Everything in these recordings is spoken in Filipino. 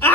Hello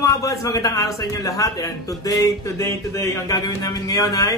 mga buds! Magandang araw sa inyo lahat. And today, today, today, ang gagawin namin ngayon ay...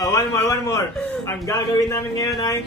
oh, one more, one more. Ang gagawin namin ngayon ay...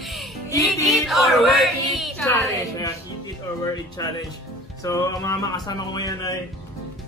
Eat it or wear it challenge. Ayan, eat it or wear it challenge. So, ang mga makasama ko ngayon ay...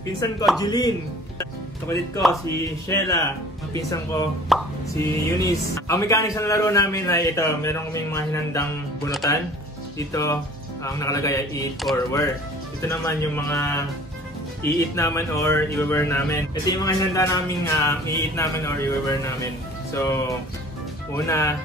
Pinsan ko, Jeline. Kapatid ko, si Sheila. Ang pinsan ko, si Eunice. Ang mechanics ng laro namin ay ito. Meron kaming mga hinandang bunutan. Dito, ang nakalagay ay eat or wear. Ito naman yung mga i-eat namin or i-wear namin. Ito yung mga hinanda naming uh, i-eat namin or i-wear namin. So, una,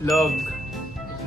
log.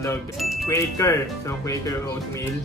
Log. Quaker. So, Quaker oatmeal.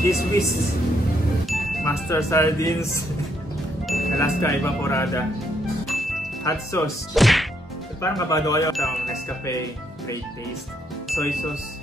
Cheese whiz. Master sardines. Alaska Evaporada. Hot sauce. Parang kabado kayo. Itong Nescafe Great Taste. Soy sauce.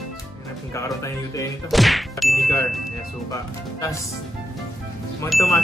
Kung kakaroon tayo ng UTN nito. Vinegar. Ayan, suka. Tapos, mga.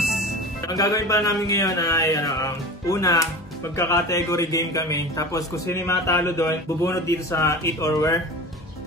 Ang gagawin pala namin ngayon ay, ano, um, una, magka-category game kami. Tapos, kung sino yung matalo doon, bubunot dito sa Eat or Wear.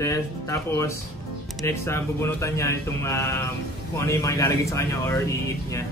Then, tapos, next, uh, bubunutan niya itong um, kung ano yung mga ilalagay sa kanya or i-eat niya.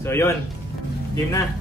So, yun. Game na.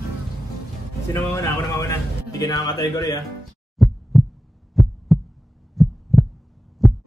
Sino mauna? Ako na mauna. Bigyan na ang category, ah.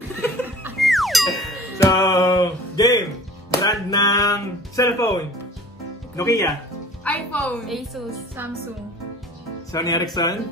So, game. Brand ng cellphone. Nokia. iPhone. Asus, Samsung, Sony Ericsson.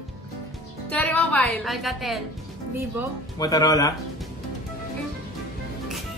Cherry Mobile. Alcatel, Vivo, Motorola.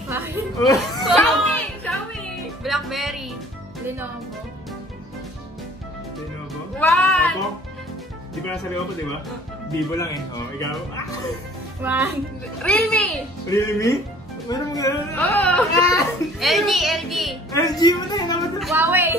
Xiaomi. Xiaomi. Blackberry, Lenovo, Lenovo. One. Oppo. Di ba nasa Oppo, di ba? Vivo lang eh. Oh, ikaw. Ah! One, Realme. Realme? Meron mo gano'n? Oh. LG, LG, LG mo na yun. Dapat Huawei,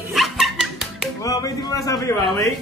Huawei, di mo nasabi Huawei?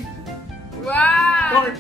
Wow. Torque.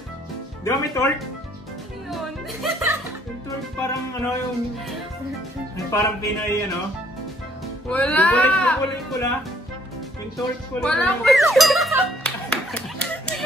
Di ba may torque? yun. Yung torque parang ano yung... yung parang Pinoy ano? Wala. Yung kulay pula. Yung torque kulay Wala pula. po.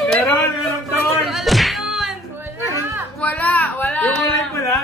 Meron, meron torque. Alam yun. Wala. Wala. Wala. Yung kulay pula.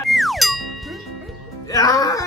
Ah!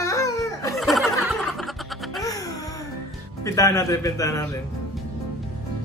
pintahan natin, pintahan natin.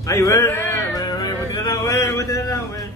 Ay, where? Where? Where? Buti na lang, where? Buti na lang, where?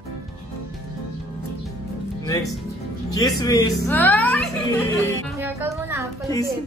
Next. Cheese whiz. Ay. Whiz.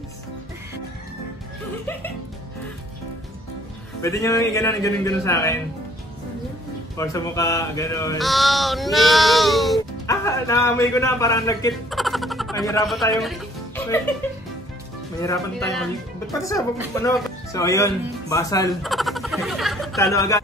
Pwede nyo yung gano'n, gano'n, gano'n sa akin. Or sa mukha, gano'n. Oh, no! Ah, naamoy ko na, parang nagkit. Mahirapan tayong... May, mahirapan tayong mag... Ba't pati sa... Ano? So, ayun. Basal. Talo agad.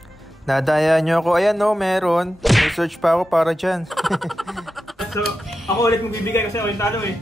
Nadaya nyo ako. Ayan no, meron. May search pa ako para dyan. So, ako ulit magbibigay kasi ako yung talo eh.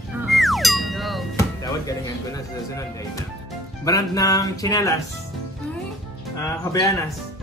Dapat galingan ko na sa susunod. Dahil na. Brand ng chinelas. Ah, Habayanas.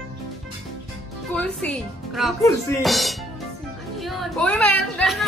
Cool C. Crocs. Pulsi! Ano yun? Uy, mayroon ganun.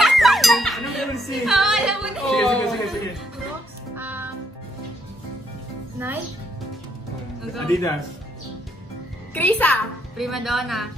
Anong pulsi? Ah, alam mo na. Sige, sige, sige, sige. Crocs, um, Nike, Adidas. Krisa. Prima Donna,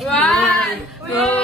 One, two,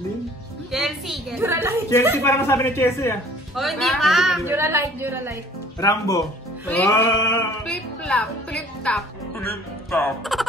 Celine? Chelsea, Chelsea. Duralight. Chelsea, parang sabi ni Chelsea ah. Oh, hindi Ah, pa. Duralight, Duralight. Rambo. Flip. Wow! Flip flop, flip top.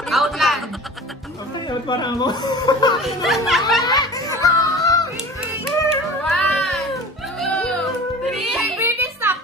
Outland. Okay, ba't parang three. British stop.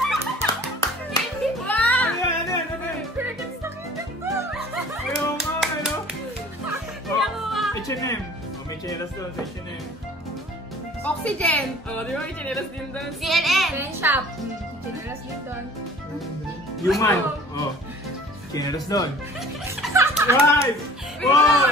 H&M. Oh, may chinelas doon sa H&M. Oxygen. Oh, di ba may chinelas din doon? CNN. Shop. Chinelas din doon. Human. Oh. Chinelas doon. Five, four,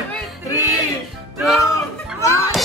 three, two, one!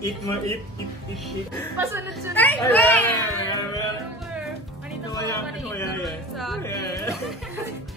Eat mo, eat, eat, eat, eat. Pasunod-sunod. Ay, ay, ay, ay, ay, ay. Ano ito? Kaya, rin. kaya. Sa akin.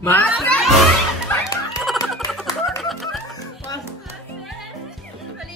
Master!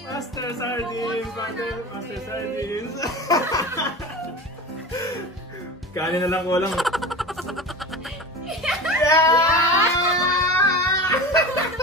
Master Sardines! Master, Master Sardines! Kanin na lang ko lang.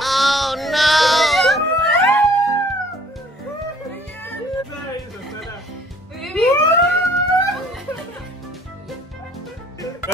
Oh no!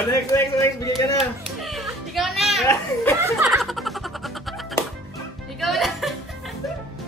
Next, next, next! Bigay ka na! Ikaw na!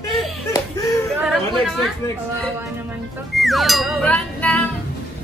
Ikaw na! Oh, next, next, next! Kawawa naman to. Go! Brand ng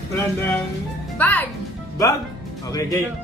Brand ng Bag! bag! Okay, game.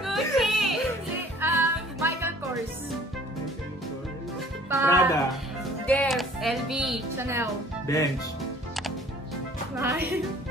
Gucci! Um, Michael Kors. Prada. Guess. LV. Chanel. Bench.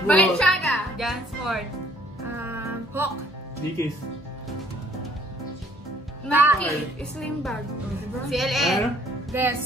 Balenciaga. Jansport. Um, Hawk. Dickies. Nike. Slim bag. Oh? CLN. Ano? Guess.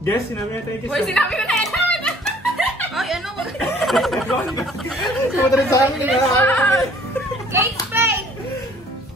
Guess, sinabi natin yung kiss. Uy, sinabi ko na yan! Ay, ano ko? Sumunod rin sa akin. Kate Spade!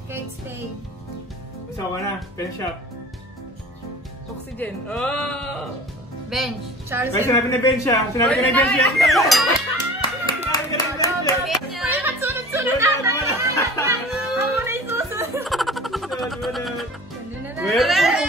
Kate Spade. Isa ka na. Pen shop. Oxygen. Oh! Bench. Charles Ay, sinabi na bench siya. Sinabi ko na bench siya. Sunod-sunod ata? Ako na yung susunod. Sunod,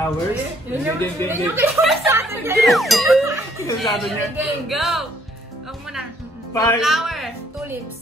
Flowers. Game, game, game, game. Sabi Yung sabi niya. Game, go! Ako muna. Five. Flowers! Tulips.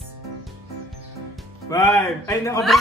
Five. Ay, nako ba?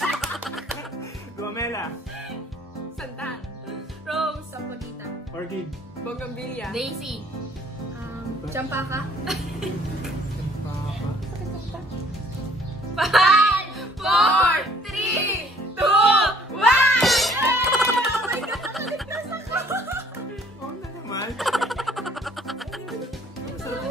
Gomela. Santan. Rose! Sampagita. Orchid. Bougainvillea. Daisy! Um, Champaka. Five! Four!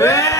Well!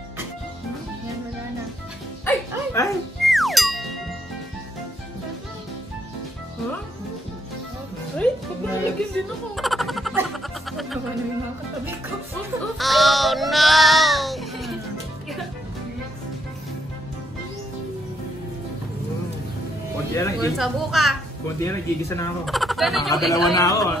Kunti lang, gig- sa buka. kunti lang, gigisa na ako. Nakadalawa na ako. ah.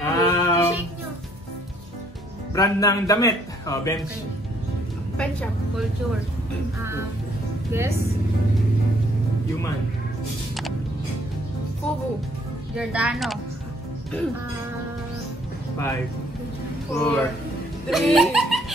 Um, brand ng damit. Oh, bench. Pen shop. Culture. Um, Yes. Human. Fugu. Giordano. Ah... Five. Four. Three.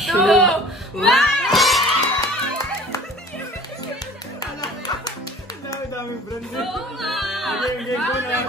Two. One! Bunot.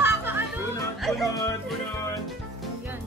Bunot, bunot, bunot. Yan.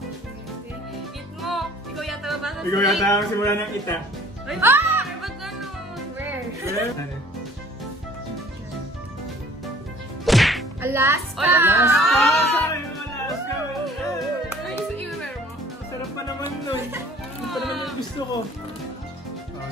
Eat mo. Ikaw yata babasa. Ikaw yata ang simula ng ita. Ay, ah! Ba't ganun? Where? Well, ano? Alaska. Alaska! Alaska? Ay, isa i-wear mo. Sarap pa naman nun. Pa naman yung gusto ko. Oh,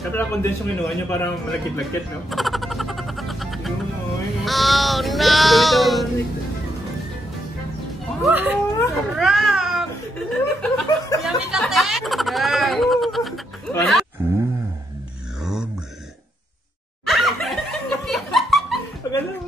Lang condense yung inuha niyo para malagkit-lagkit, no? Oh, no! Sarap! Yummy ka? Pag alam.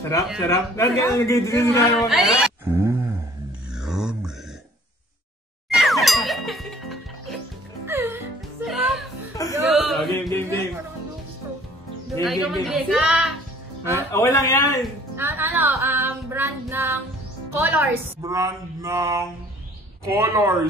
Sarap, sarap. Ganyan nag-i-design na ako.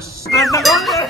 Colors. Brand na color.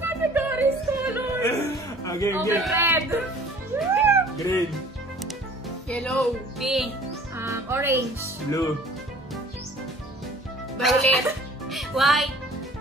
Categories color. Ah, game, Okay, game. red. Green, Yellow. Pink. Um, orange. blue, Violet. White.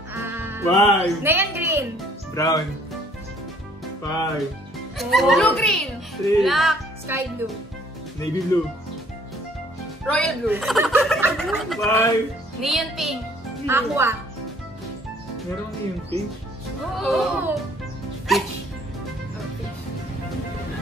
Ah, five, neon green. brown, five, Blue green. Three. Black. Sky blue. navy blue, Royal blue. five. Neon pink. Aqua. Meron yung pink. Oh. Peach,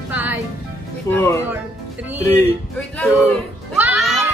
Five. four, Three. three, Wait lang. two, Wow!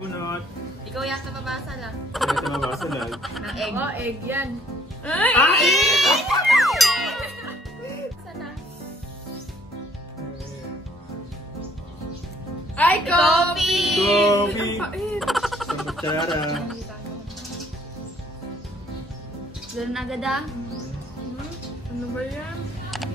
unot. Ikaw yata mabasa lang. Kaya ito mabasa lang. Ng egg. Oh, egg yan. Ay! Pait. Sa kutsara. Doon agad ah. Ano ba yan?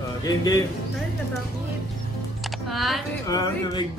Ah, game, game. Ay, natakot. Ah, tubig.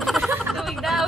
tubig daw.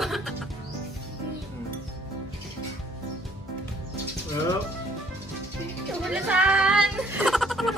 Oh, Tugulasan!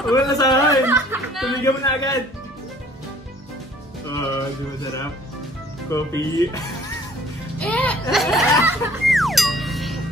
wala sa akin. Tumigan mo na agad. Oh, di masarap. Coffee.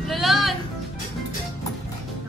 Lulon!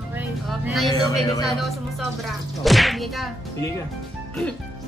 Okay. Okay na yung Okay, okay. Masyado ako sumusobra. Sige ka. Sige ka.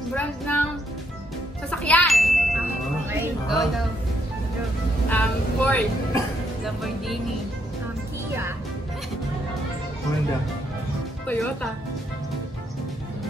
Brand ng sasakyan. Okay, go, go. Um, Ford. Lamborghini. Um, Kia. Honda. Toyota.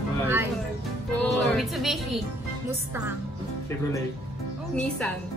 Five. Four. Mitsubishi. Mustang. Chevrolet. Nissan.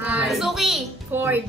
Grabe ka, Ford!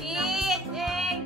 Eat! Egg!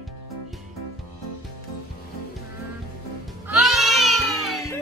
Eat!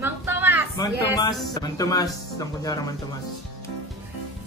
Mang Tomas. Mang Yes. Tomas. Mang Tomas. Ang kunyara, Mang Tomas.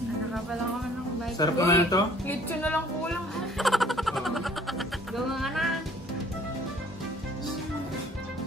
Ano ka pala ako ng bike? Sarap na to. Lechon na lang kulang.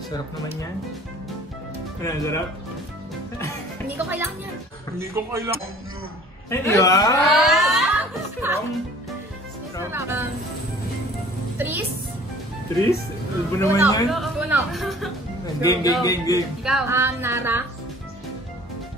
sarap naman yan. Ano, sarap? Hindi ko kailangan yan. Hindi ko kailangan. Eh, di ba? Strong. Strong. Um, Tris. Tris? Ano naman Puno. yan? Puno. Game, game, game, game. Ikaw. Um, Nara.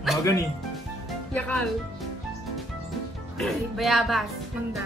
Mahogany. Yakal. Bayabas. Mangga.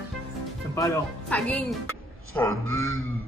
Sampalok. Saging. Saging.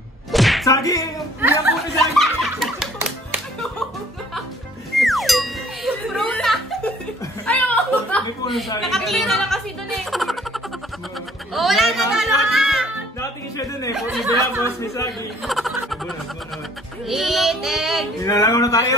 Saging! Hindi ang puno saging! Nakatingin na lang kasi dun eh. Oh, wala na, talo ka! Nakatingin siya dun eh. Puno ba boss ni saging? Ay, bunot, bunot. Eat egg. Nilalangaw na tayo.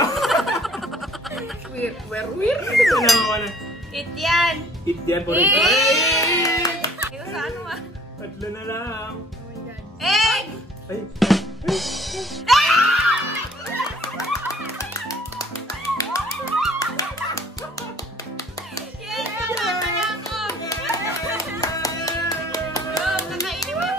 Weird. Where weird? Nilalangaw mo na. Eat yan. Eat yan po rin. Ikaw sa ano ah? Tatlo na lang. Oh my God. Egg! Ay. Yes!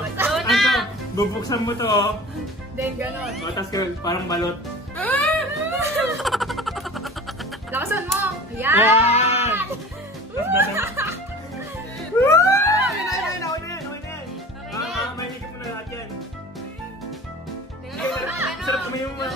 Oh, Dona. ano? Bubuksan mo to. oh. Then ganon. O, tas ka parang balot. Lakasan mo. Yan, yan. Ah. Ano? Sarap, kamayin mo muna.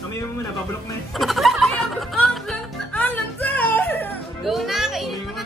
Kamayin mo muna. babulok na yan. Ah, lanta! Go na, kainin mo na.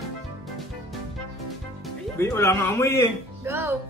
Bay, wala nga amoy eh. Go.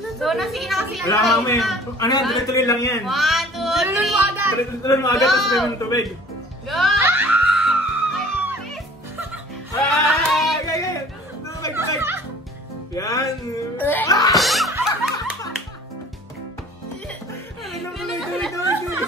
Na, sige na kasi. Wala mo na. Ano yan, tuloy-tuloy lang yan. One, two, three. Tuloy-tuloy mo agad, tapos kayo ng tubig. Go! Ay, Ah! Tubig, tubig! Yan! Ah! Ay, naman, tubig, tubig, tubig!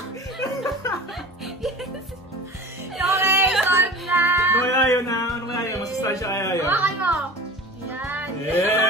Okay, solve na. Ano kaya yun na? Ano kaya yun? Masustansya kaya yun? Hawakan mo. Yan. Yes!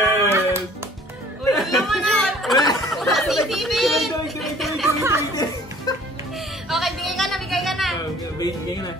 Okay, bigay ka na, bigay ka na. Oh, Bigay bigay ka na.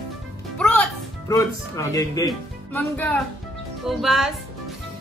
Fruits! Fruits. Oh, game, game. Mangga. Ubas.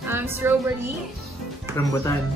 Um, strawberry. Rambutan.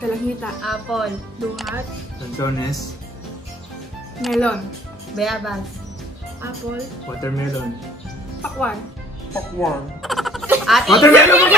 Kalahita. Apple. Duhat. Lanzones. Melon. Bayabas. Apple. Watermelon. Pakwan. Pakwan. Ate. Watermelon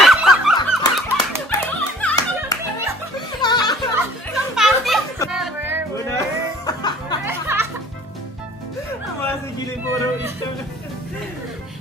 Gilid puro ito.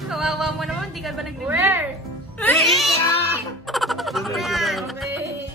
Kawawa mo naman, di ka ba nag Where? Okay.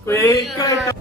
Quaker.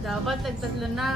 Dapat nagtatlo na.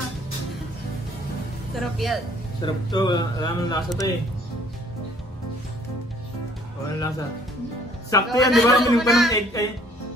Sarap yan. Sarap to. Alam mo lasa to eh. Walang lasa. Sakto yan, di ba? Uminom pa ng egg. Ay,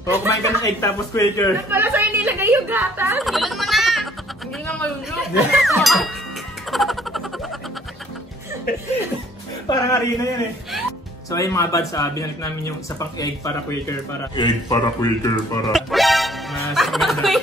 o kumain ka ng egg tapos Quaker. Wala sa'yo nilagay yung gatas. Gulon mo na! Hindi nga malunok. Parang harina yan eh. So ayun mga buds, ah, binalik namin yung isa pang egg para Quaker para Egg para Quaker para... mas maganda.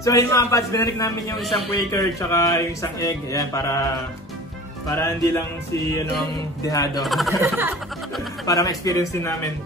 so ayun mga buds, binalik namin yung isang Quaker tsaka yung isang egg. Ayan, para para hindi lang si ano ang dehado. para ma-experience din namin.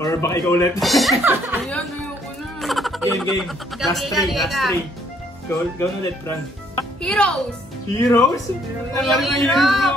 Or baka ikaw ulit. Ayan, ayoko na. game, game. Last three, last three. Go, go ulit, Fran. Heroes. Heroes? Ano ba yung hero. heroes mo?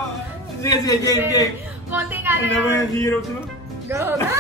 Sige, sige, game, game. Konting ano. Ano ba yung heroes mo? Go, go!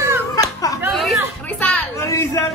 Go! Rizal. Ano Rizal?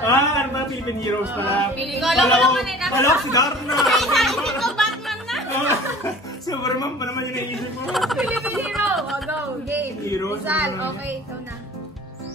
Ah, ano ba? Philippine Heroes pala. Pili ko, alam ko naman eh, Alam ko si Darna. Hindi ko Batman na! Ah, Superman pa naman yung naisip mo. Philippine hero! O, go! Game. Heroes. Rizal, okay, ikaw na.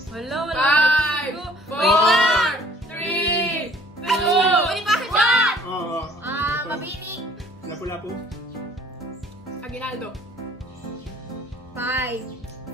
Wala, wala. Five, four, three, Two! oo. Ah, mabini. Lapu-lapu. Aguinaldo. Five.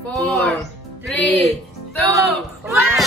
Four, three, two, one.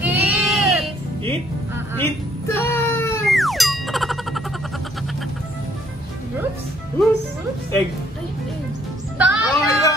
Eight. Eat. Ah, ah. Eat. Oops. Oops. Egg. Tayo!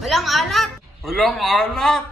Walang alat. Walang alat!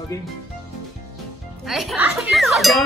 Okay. Ay, Go.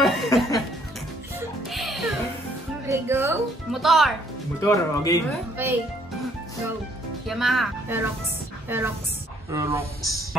okay, go. Motor. Motor. Okay. Okay. Go. Yamaha. Aerox. Aerox. Aerox.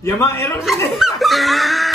Yama, Aerox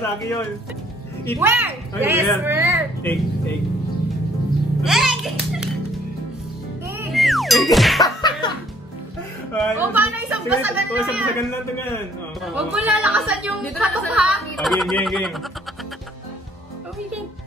sa akin yun. It, where? Ay, yes, where? where? Egg, egg. Egg! Ay, o, paano isang basagan lang yan? Isang basagan lang ito yan. Huwag mo lalakasan yung katok ha. Oh, game, game, game. Oh, game.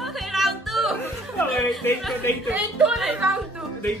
Okay, round 2. Okay, take 2, take 2. Take 2, round 2. Take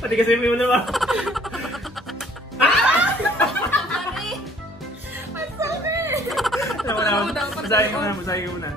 Pati kasi may una ba? Sorry. Ang sakit. Alam mo na, masahin ko muna, masahin ko muna.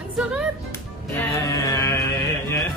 Ang sakit. Yeah, yeah, yeah.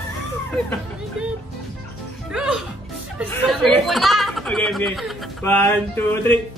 No. Wala. Okay, okay. One, two, three.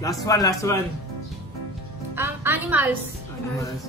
Last one, last one. Um, animals. Animals.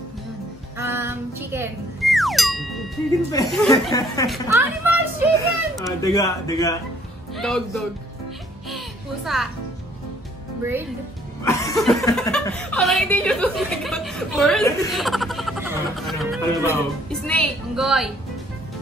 Um, chicken. Chicken pa. Animals, chicken! Ah, daga, daga. Dog, dog. Pusa. Bird. Parang hindi nyo susigot. Bird. Ah, ano, ano ba? Snake. Unggoy.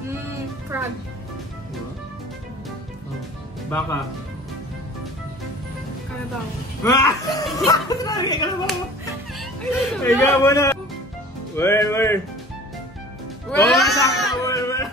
Mm, frog. Oh. Baka. Daw. Sabi ka naman. Ay, ka muna. Where, where? Where, where?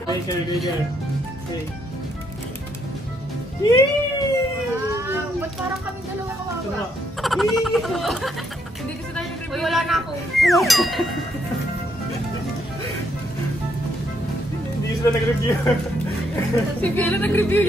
Yee! Wow, ba't parang kami dalawa kawawa? Hindi kasi tayo nag-review. Wala na ako. Hindi sila nag-review. Si Bella nag-review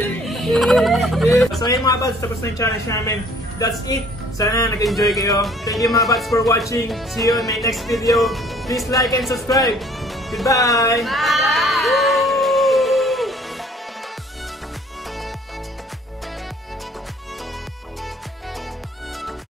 so yun mga buds, tapos na yung challenge namin. That's it. Sana nag-enjoy kayo. Thank you mga buds for watching. See you in my next video. Please like and subscribe. Goodbye! Bye!